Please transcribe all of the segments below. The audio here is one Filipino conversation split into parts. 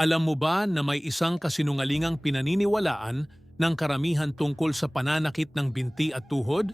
Alam mo ba na may isang kasinungalingang pinaniniwalaan ng karamihan tungkol sa pananakit ng binti at tuhod?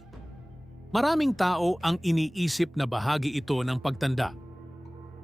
Maraming tao ang iniisip na bahagi ito ng pagtanda.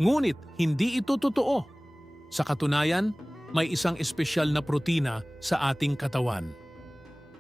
Ngunit hindi ito totoo. Sa katunayan, may isang espesyal na protina sa ating katawan.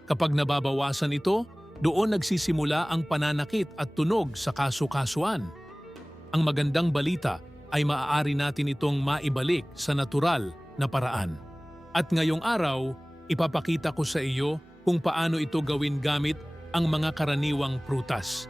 Kapag nababawasan ito, doon nagsisimula ang pananakit at tunog sa kaso-kasuan. Ang magandang balita ay maaari natin itong maibalik sa natural na paraan. At ngayong araw, ipapakita ko sa iyo kung paano ito gawin gamit ang mga karaniwang prutas.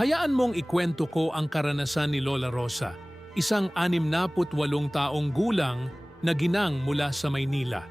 Hayaan mong ikwento ko ang karanasan ni Lola Rosa, isang 68 taong gulang na ginang mula sa Maynila.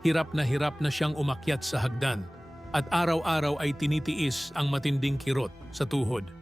Hirap na hirap na siyang umakyat sa hagdan at araw-araw ay tinitiis ang matinding kirot sa tuhod.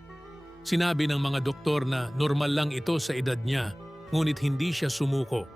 Sinabi ng mga doktor na normal lang ito sa edad niya, ngunit hindi siya sumuko.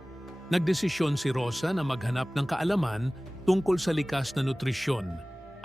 Nagdesisyon si Rosa na maghanap ng kaalaman tungkol sa likas na nutrisyon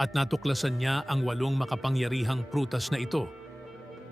at natuklasan niya ang walong makapangyarihang prutas na ito.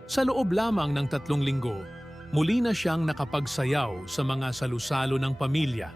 Sa loob lamang ng tatlong linggo, muli na siyang nakapagsayaw sa mga salusalo ng pamilya.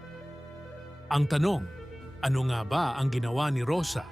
Ang tanong, ano nga ba ang ginawa ni Rosa?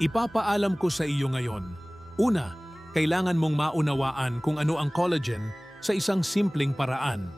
Ipapaalam ko sa iyo ngayon. Una, kailangan mong maunawaan kung ano ang collagen sa isang simpleng paraan.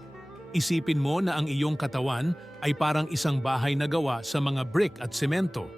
Isipin mo na ang iyong katawan ay parang isang bahay na gawa sa mga brick at semento.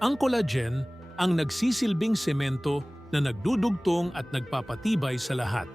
Ang collagen ang nagsisilbing semento na nagdudugtong at nagpapatibay sa lahat.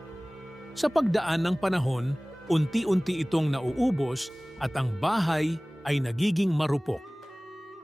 Sa pagdaan ng panahon, unti-unti itong nauubos at ang bahay ay nagiging marupok.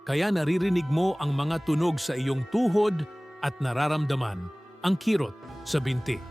Kaya naririnig mo ang mga tunog sa iyong tuhod at nararamdaman ang kirot sa binti.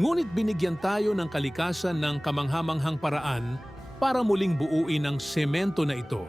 Ngunit binigyan tayo ng kalikasan ng kamanghamanghang paraan para muling buuin ang semento na ito.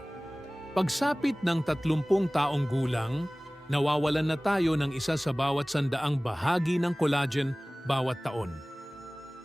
Pagsapit ng 30 taong gulang, nawawalan na tayo ng isa sa bawat sandaang bahagi ng collagen bawat taon.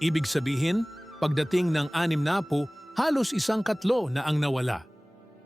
Ibig sabihin, pagdating ng anim na po, halos isang katlo na ang nawala.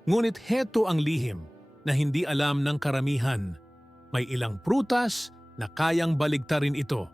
Ngunit heto ang lihim na hindi alam ng karamihan. May ilang prutas na kayang baligtarin ito.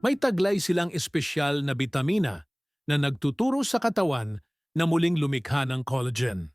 May taglay silang espesyal na bitamina na nagtuturo sa katawan na muling lumikha ng collagen.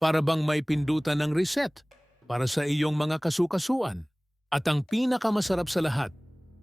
Para bang may pindutan ng reset para sa iyong mga kasukasuan. At ang pinakamasarap sa lahat,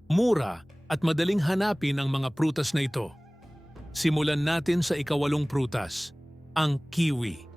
mura at madaling hanapin ang mga prutas na ito. Simulan natin sa ikawalong prutas, ang kiwi.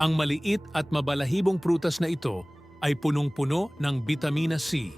Ang maliit at mabalahibong prutas na ito ay punong-puno ng bitamina C.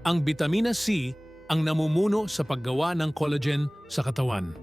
Ang bitamina C ang namumuno sa paggawa ng collagen sa katawan.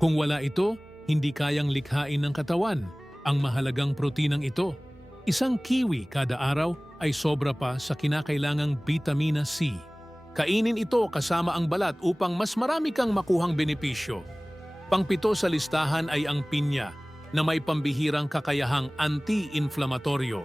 Kung wala ito, hindi kayang likhain ng katawan ang mahalagang proteinang ito. Isang kiwi kada araw ay sobra pa sa kinakailangang bitamina C. Kainin ito kasama ang balat upang mas marami kang makuhang benepisyo. Pangpito sa listahan ay ang pinya na may pambihirang kakayahang anti-inflamatoryo.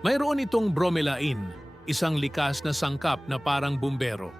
Mayroon itong bromelain, isang likas na sangkap na parang bumbero.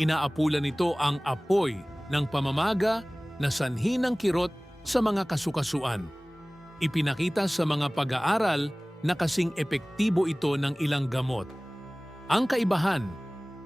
Inaapulan nito ang apoy ng pamamaga na sanhi ng kirot sa mga kasukasuan. Ipinakita sa mga pag-aaral na kasing epektibo ito ng ilang gamot. Ang kaibahan,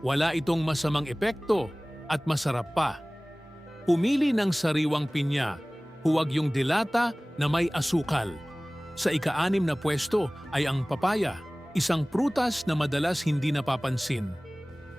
wala itong masamang epekto at masarap pa. Pumili ng sariwang pinya, huwag yung dilata na may asukal. Sa ika-anim na pwesto ay ang papaya, isang prutas na madalas hindi napapansin.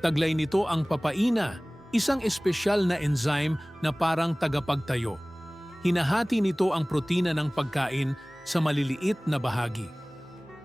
Taglay nito ang papaina, isang espesyal na enzyme na parang tagapagtayo. Hinahati nito ang protina ng pagkain sa maliliit na bahagi.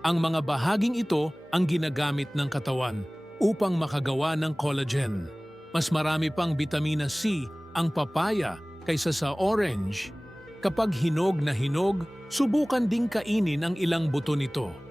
Ang mga bahaging ito ang ginagamit ng katawan upang makagawa ng collagen. Mas marami pang vitamina C ang papaya kaysa sa orange. Kapag hinog na hinog, subukan ding kainin ang ilang buto nito.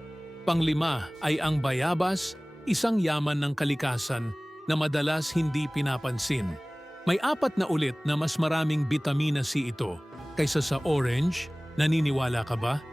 Panglima ay ang bayabas, isang yaman ng kalikasan na madalas hindi pinapansin. May apat na ulit na mas maraming vitamina C ito kaysa sa orange. Naniniwala ka ba?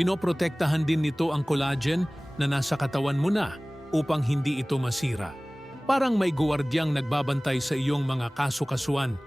Pinoprotektahan din nito ang collagen na nasa katawan mo na upang hindi ito masira. Parang may guwardyang nagbabantay sa iyong mga kaso-kasuan.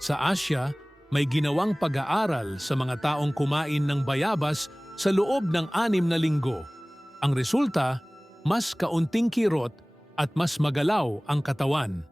Sa Asya, may ginawang pag-aaral sa mga taong kumain ng bayabas sa loob ng anim na linggo. Ang resulta, mas kaunting kirot at mas magalaw ang katawan.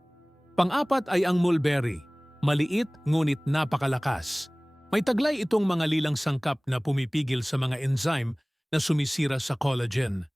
Pang-apat ay ang mulberry, maliit ngunit napakalakas. May taglay itong mga lilang sangkap na pumipigil sa mga enzyme na sumisira sa collagen.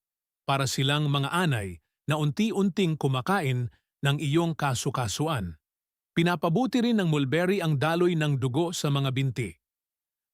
Para silang mga anay na unti-unting kumakain ng iyong kasukasuan. Pinapabuti rin ng mulberry ang daloy ng dugo sa mga binti.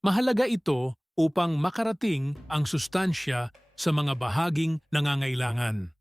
Mahalaga ito upang makarating ang sustansya sa mga bahaging nangangailangan.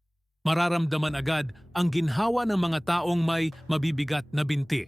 Mararamdaman agad ang ginhawa ng mga taong may mabibigat na binti.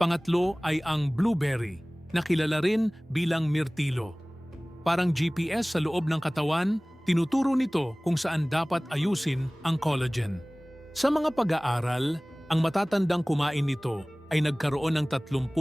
Pangatlo ay ang blueberry, na kilala rin bilang mirtilo. Parang GPS sa loob ng katawan, tinuturo nito kung saan dapat ayusin ang collagen. Sa mga pag-aaral, ang matatandang kumain nito ay nagkaroon ng 38%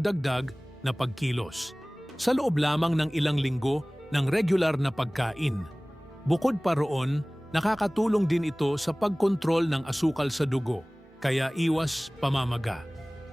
dagdag na pagkilos. Sa loob lamang ng ilang linggo ng regular na pagkain. Bukod pa roon, nakakatulong din ito sa pagkontrol ng asukal sa dugo, kaya iwas pamamaga.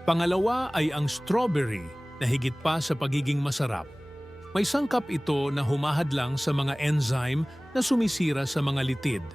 Pangalawa ay ang strawberry na higit pa sa pagiging masarap. May sangkap ito na humahadlang sa mga enzyme na sumisira sa mga litid.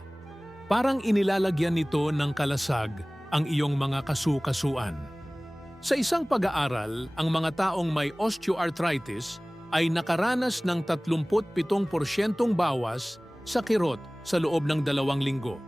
Parang inilalagyan nito ng kalasag ang iyong mga kasukasuan. Sa isang pag-aaral, ang mga taong may osteoarthritis ay nakaranas ng 37% bawas sa kirot sa loob ng dalawang linggo.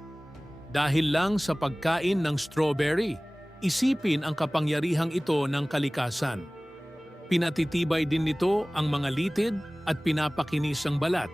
Dahil lang sa pagkain ng strawberry, isipin ang kapangyarihang ito ng kalikasan. Pinatitibay din nito ang mga litid at pinapakinis ang balat.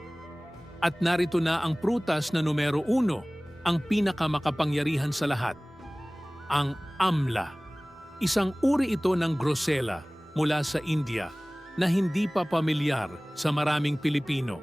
At narito na ang prutas na numero uno, ang pinakamakapangyarihan sa lahat. Ang amla. Isang uri ito ng grosella mula sa India na hindi pa pamilyar sa maraming Pilipino.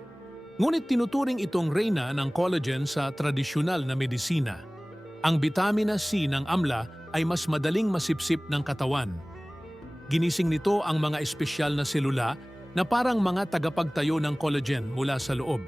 Ngunit tinuturing itong reyna ng collagen sa tradisyonal na medisina. Ang vitamina C ng amla ay mas madaling masipsip ng katawan. Ginising nito ang mga espesyal na selula na parang mga tagapagtayo ng collagen mula sa loob.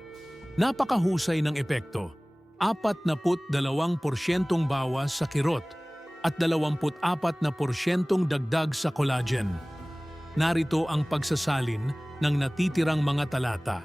Napakahusay ng epekto. 42% bawas sa kirot at 24% dagdag sa collagen. Narito ang pagsasalin ng natitirang mga talata.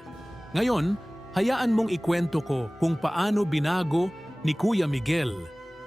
Ngayon, hayaan mong ikwento ko kung paano binago ni Kuya Miguel,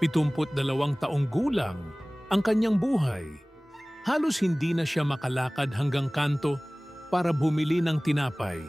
72 taong gulang, ang kanyang buhay. Halos hindi na siya makalakad hanggang kanto para bumili ng tinapay.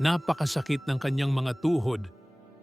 Napakasakit ng kanyang mga tuhod,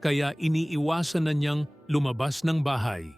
kaya iniiwasan na niyang lumabas ng bahay.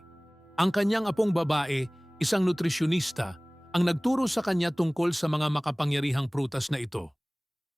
Ang kanyang apong babae, isang nutrisyonista, ang nagturo sa kanya tungkol sa mga makapangyarihang prutas na ito.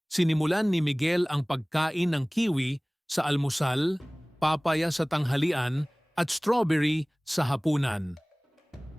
Sinimulan ni Miguel ang pagkain ng kiwi sa almusal, papaya sa tanghalian at strawberry sa hapunan.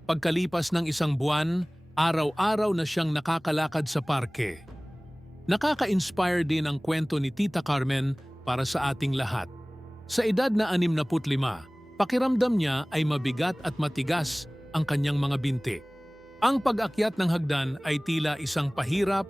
Pagkalipas ng isang buwan, araw-araw na siyang nakakalakad sa parke. Nakaka-inspire din ang kwento ni Tita Carmen para sa ating lahat. Sa edad na 65, pakiramdam niya ay mabigat at matigas ang kanyang mga binti. Ang pag-akyat ng hagdan ay tila isang pahirap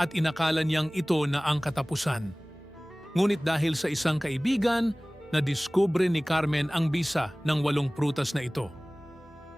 at inakala niyang ito na ang katapusan. Ngunit dahil sa isang kaibigan, nadiskubre ni Carmen ang bisa ng walong prutas na ito.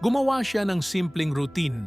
Gumawa siya ng simpleng routine,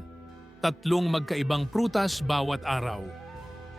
tatlong magkaibang prutas bawat araw.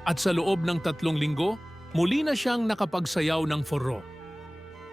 At sa loob ng tatlong linggo, muli na siyang nakapagsayaw ng foro.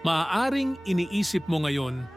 Maaaring iniisip mo ngayon,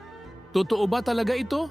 totoo ba talaga ito?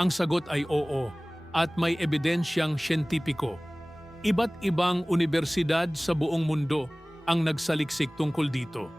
Ang sagot ay oo at may ebidensyang siyentipiko. Iba't ibang universidad sa buong mundo ang nagsaliksik tungkol dito.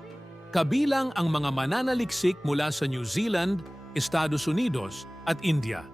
Kabilang ang mga mananaliksik mula sa New Zealand, Estados Unidos at India.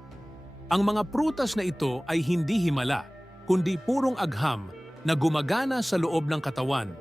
Ang mga prutas na ito ay hindi himala, kundi purong agham na gumagana sa loob ng katawan.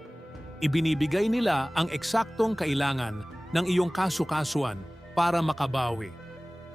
Ibinibigay nila ang eksaktong kailangan ng iyong kasukasuan para makabawi.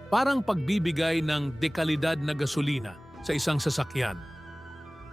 Parang pagbibigay ng dekalidad na gasolina sa isang sasakyan.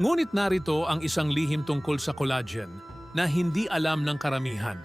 Ngunit narito ang isang lihim tungkol sa collagen na hindi alam ng karamihan.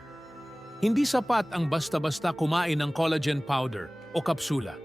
Hindi sapat ang basta-basta kumain ng collagen powder o kapsula.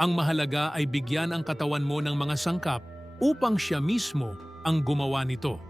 Ang mahalaga ay bigyan ang katawan mo ng mga sangkap upang siya mismo ang gumawa nito.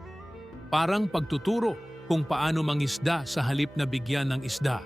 Parang pagtuturo kung paano mangisda sa halip na bigyan ng isda.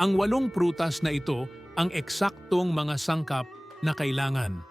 Ang walong prutas na ito ang eksaktong mga sangkap na kailangan.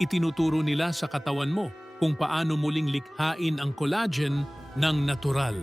Itinuturo nila sa katawan mo kung paano muling likhain ang collagen ng natural.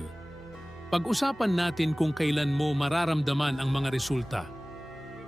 Pag-usapan natin kung kailan mo mararamdaman ang mga resulta.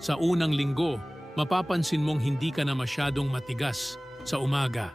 Sa unang linggo, mapapansin mong hindi ka na masyadong matigas sa umaga.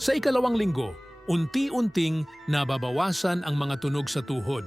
Sa ikalawang linggo, unti-unting nababawasan ang mga tunog sa tuhod.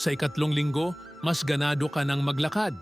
Sa ikatlong linggo, mas ganado ka ng maglakad.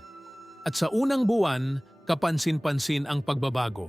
At sa unang buwan, kapansin-pansin ang pagbabago.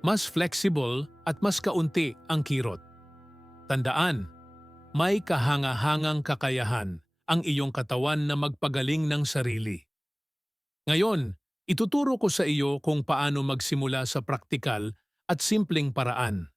Mas flexible at mas kaunti ang kirot. Tandaan, may kahanga-hangang kakayahan ang iyong katawan na magpagaling ng sarili. Ngayon, ituturo ko sa iyo kung paano magsimula sa praktikal at simpleng paraan.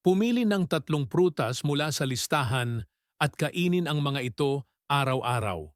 Pumili ng tatlong prutas mula sa listahan at kainin ang mga ito araw-araw.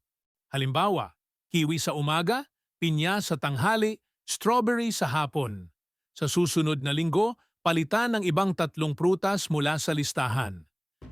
Halimbawa, kiwi sa umaga, pinya sa tanghali, strawberry sa hapon. Sa susunod na linggo, palitan ng ibang tatlong prutas mula sa listahan.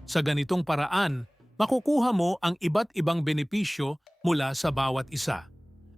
Sa ganitong paraan, makukuha mo ang iba't ibang benepisyo mula sa bawat isa.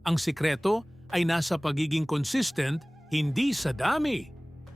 Ang sikreto ay nasa pagiging consistent, hindi sa dami.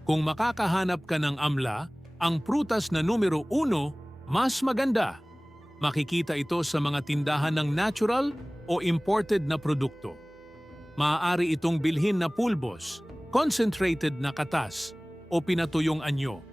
Kung makakahanap ka ng amla, ang prutas na numero uno, mas maganda. Makikita ito sa mga tindahan ng natural o imported na produkto. Maaari itong bilhin na pulbos, concentrated na katas, o pinatuyong anyo.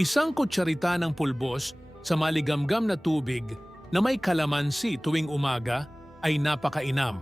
Isang kutsarita ng pulbos sa maligamgam na tubig na may kalamansi tuwing umaga ay napakainam.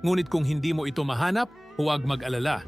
Ngunit kung hindi mo ito mahanap, huwag mag-alala.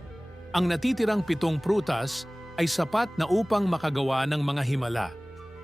Ang natitirang pitong prutas ay sapat na upang makagawa ng mga himala.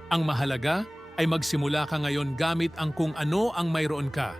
Ang mahalaga ay magsimula ka ngayon gamit ang kung ano ang mayroon ka.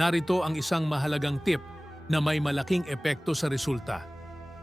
Narito ang isang mahalagang tip na may malaking epekto sa resulta.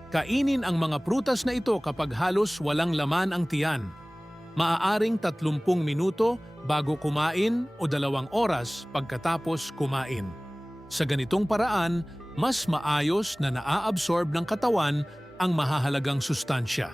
Kainin ang mga prutas na ito kapag halos walang laman ang tiyan. Maaaring 30 minuto bago kumain o dalawang oras pagkatapos kumain. Sa ganitong paraan, mas maayos na naa-absorb ng katawan ang mahahalagang sustansya.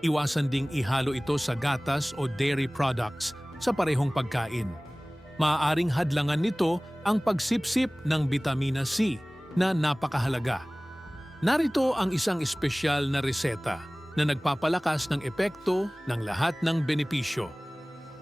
Iwasan ding ihalo ito sa gatas o dairy products sa parehong pagkain. Maaaring hadlangan nito ang pagsipsip ng vitamina C na napakahalaga. Narito ang isang espesyal na reseta na nagpapalakas ng epekto ng lahat ng benepisyo.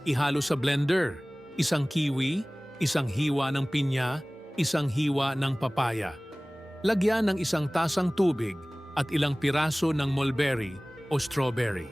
Ihalo sa blender, isang kiwi, isang hiwa ng pinya, isang hiwa ng papaya. Lagyan ng isang tasang tubig at ilang piraso ng mulberry o strawberry.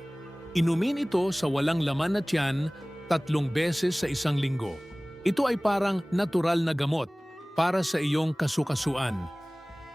Inumin ito sa walang laman na tiyan tatlong beses sa isang linggo. Ito ay parang natural na gamot para sa iyong kasukasuan.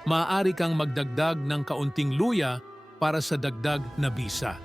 Maaari kang magdagdag ng kaunting luya para sa dagdag na bisa.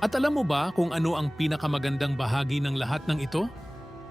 At alam mo ba kung ano ang pinakamagandang bahagi ng lahat ng ito?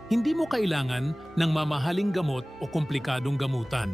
Hindi mo kailangan ng mamahaling gamot o komplikadong gamutan.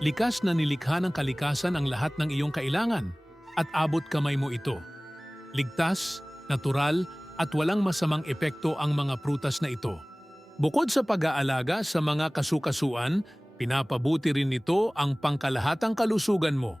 Likas na nilikha ng kalikasan ang lahat ng iyong kailangan at abot kamay mo ito. Ligtas, natural at walang masamang epekto ang mga prutas na ito. Bukod sa pag-aalaga sa mga kasukasuan, pinapabuti rin nito ang pangkalahatang kalusugan mo.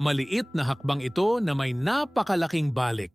Maliit na hakbang ito na may napakalaking balik.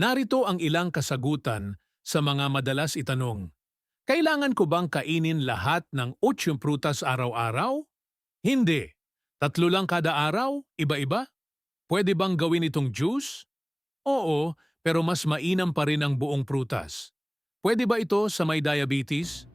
Narito ang ilang kasagutan sa mga madalas itanong. Kailangan ko bang kainin lahat ng 8 prutas araw-araw? Hindi. Tatlo lang kada araw, iba-iba? Pwede bang gawin itong juice? Oo, pero mas mainam pa rin ang buong prutas. Pwede ba ito sa may diabetes?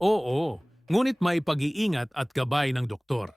Oo, ngunit may pag-iingat at gabay ng doktor.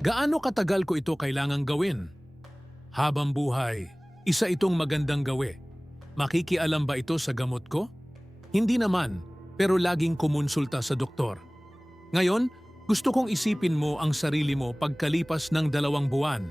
Gaano katagal ko ito kailangang gawin? Habang buhay, isa itong magandang gawi. Makikialam ba ito sa gamot ko? Hindi naman, pero laging kumonsulta sa doktor. Ngayon, gusto kong isipin mo ang sarili mo pagkalipas ng dalawang buwan.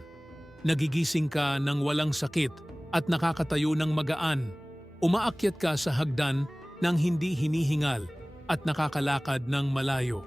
Nagigising ka ng walang sakit at nakakatayo ng magaan. Umaakyat ka sa hagdan ng hindi hinihingal at nakakalakad ng malayo.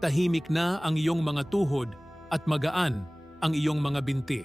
Tahimik na ang iyong mga tuhod at magaan ang iyong mga binti.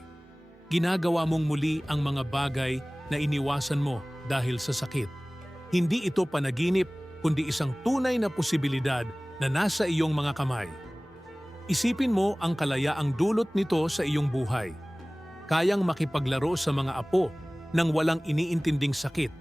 Ginagawa mong muli ang mga bagay na iniwasan mo dahil sa sakit. Hindi ito panaginip kundi isang tunay na posibilidad na nasa iyong mga kamay. Isipin mo ang kalayaang dulot nito sa iyong buhay. Kayang makipaglaro sa mga apo nang walang iniintinding sakit.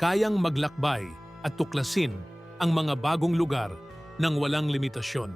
Kayang maglakbay at tuklasin ang mga bagong lugar nang walang limitasyon.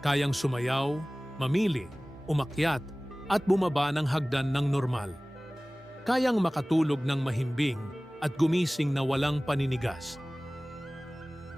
Kayang sumayaw, mamili, umakyat at bumaba ng hagdan ng normal. Kayang makatulog ng mahimbing at gumising na walang paninigas.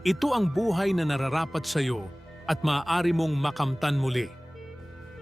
Ito ang buhay na nararapat sa iyo at maaari mong makamtan muli.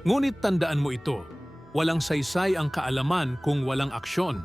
Ngunit tandaan mo ito, walang saysay ang kaalaman kung walang aksyon.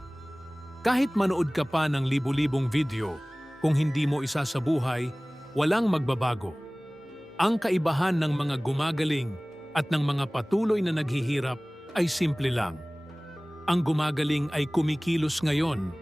Kahit manood ka pa ng libu-libong video, kung hindi mo isa sa buhay, walang magbabago. Ang kaibahan ng mga gumagaling at ng mga patuloy na naghihirap ay simple lang. Ang gumagaling ay kumikilos ngayon.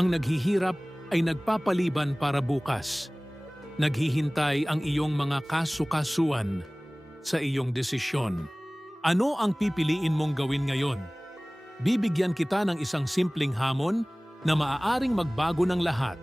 Ang naghihirap ay nagpapaliban para bukas. Naghihintay ang iyong mga kasukasuan sa iyong desisyon. Ano ang pipiliin mong gawin ngayon? Bibigyan kita ng isang simpleng hamon na maaaring magbago ng lahat.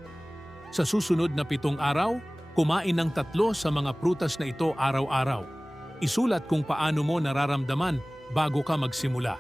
Sa susunod na pitong araw, kumain ng tatlo sa mga prutas na ito araw-araw. Isulat kung paano mo nararamdaman bago ka magsimula.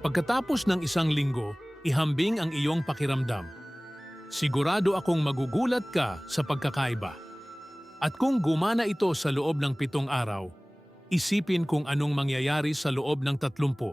Pagkatapos ng isang linggo, ihambing ang iyong pakiramdam. Sigurado akong magugulat ka sa pagkakaiba. At kung gumana ito sa loob ng pitong araw, isipin kung anong mangyayari sa loob ng tatlumpu.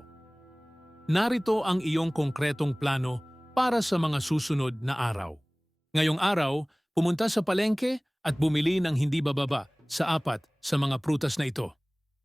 Narito ang iyong konkretong plano para sa mga susunod na araw. Ngayong araw, pumunta sa palengke at bumili ng hindi bababa sa apat sa mga prutas na ito.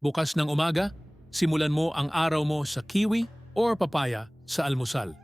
Bukas ng umaga, simulan mo ang araw mo sa kiwi or papaya sa almusal.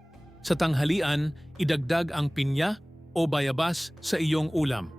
Sa tanghalian, idagdag ang pinya o bayabas sa iyong ulam.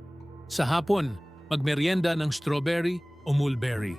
Sa hapon, magmeryenda ng strawberry o mulberry.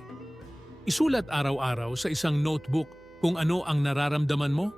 Isulat araw-araw sa isang notebook kung ano ang nararamdaman mo.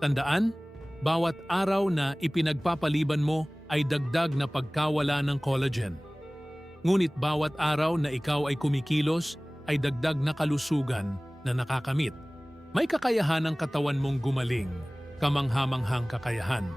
Tandaan, bawat araw na ipinagpapaliban mo ay dagdag na pagkawala ng collagen. Ngunit bawat araw na ikaw ay kumikilos ay dagdag na kalusugan na nakakamit. May kakayahan ang katawan mong gumaling, kamanghamanghang kakayahan.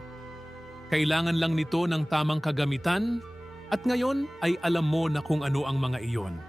Kailangan lang nito ng tamang kagamitan at ngayon ay alam mo na kung ano ang mga iyon.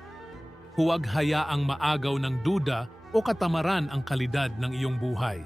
Huwag hayaang maagaw ng duda o katamaran ang kalidad ng iyong buhay.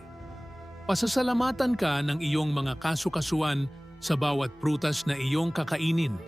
Pasasalamatan ka ng iyong mga kasukasuan sa bawat prutas na iyong kakainin.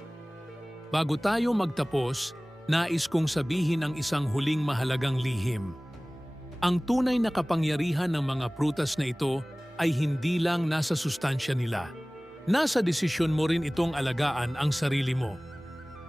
Bago tayo magtapos, nais kong sabihin ang isang huling mahalagang lihim. Ang tunay na kapangyarihan ng mga prutas na ito ay hindi lang nasa sustansya nila. Nasa desisyon mo rin itong alagaan ang sarili mo.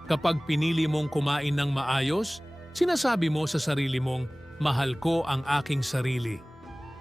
Kapag pinili mong kumain ng maayos, sinasabi mo sa sarili mong, mahal ko ang aking sarili.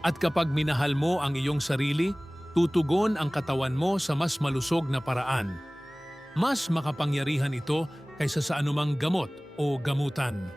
At kapag minahal mo ang iyong sarili, tutugon ang katawan mo sa mas malusog na paraan. Mas makapangyarihan ito kaysa sa anumang gamot o gamutan.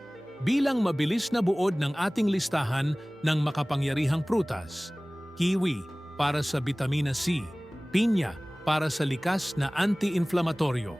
Bilang mabilis na buod ng ating listahan ng makapangyarihang prutas, kiwi para sa vitamina C, pinya para sa likas na anti-inflamatoryo,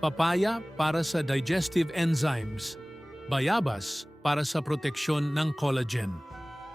papaya para sa digestive enzymes, bayabas para sa proteksyon ng collagen,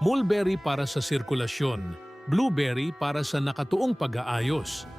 mulberry para sa sirkulasyon, blueberry para sa nakatuong pag-aayos,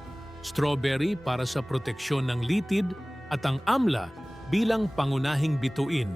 strawberry para sa proteksyon ng litid at ang amla bilang pangunahing bituin.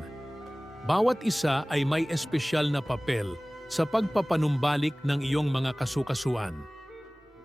Bawat isa ay may espesyal na papel sa pagpapanumbalik ng iyong mga kasukasuan.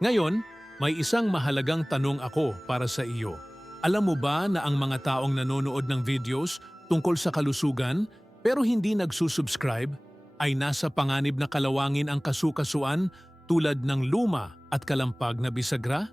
Ngayon, may isang mahalagang tanong ako para sa iyo. Alam mo ba na ang mga taong nanonood ng videos tungkol sa kalusugan pero hindi nagsusubscribe ay nasa panganib na kalawangin ang kasukasuan tulad ng luma at kalampag na bisagra?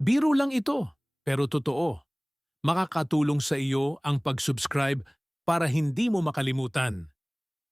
Biro lang ito, pero totoo. Makakatulong sa iyo ang pag-subscribe para hindi mo makalimutan.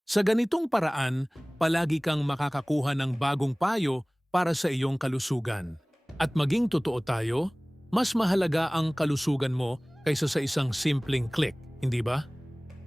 Sa ganitong paraan, palagi kang makakakuha ng bagong payo para sa iyong kalusugan. At maging totoo tayo, mas mahalaga ang kalusugan mo kaysa sa isang simpleng click, hindi ba?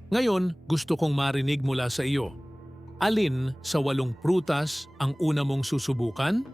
Ngayon, gusto kong marinig mula sa iyo. Alin sa walong prutas ang una mong susubukan?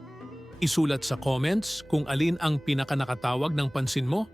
Isulat sa comments kung alin ang pinakanakatawag ng pansin mo.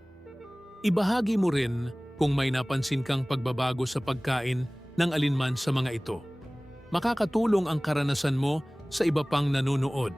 Ibahagi mo rin kung may napansin kang pagbabago sa pagkain ng alinman sa mga ito. Makakatulong ang karanasan mo sa iba pang nanonood.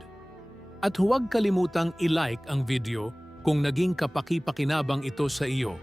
At huwag kalimutang i-like ang video kung naging kapaki-pakinabang ito sa iyo.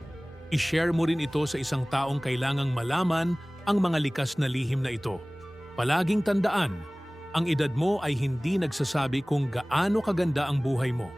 I-share mo rin ito sa isang taong kailangang malaman ang mga likas na lihim na ito. Palaging tandaan, ang edad mo ay hindi nagsasabi kung gaano kaganda ang buhay mo.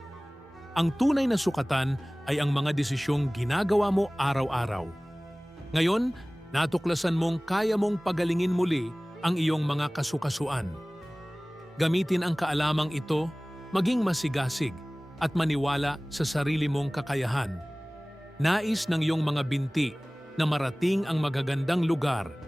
Ang tunay na sukatan ay ang mga desisyong ginagawa mo araw-araw. Ngayon, natuklasan mong kaya mong pagalingin muli ang iyong mga kasukasuan. Gamitin ang kaalamang ito, maging masigasig at maniwala sa sarili mong kakayahan. Nais ng iyong mga binti na marating ang magagandang lugar.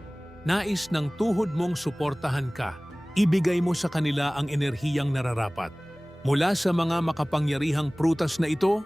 Nais ng tuhod mong suportahan ka. Ibigay mo sa kanila ang enerhiyang nararapat. Mula sa mga makapangyarihang prutas na ito,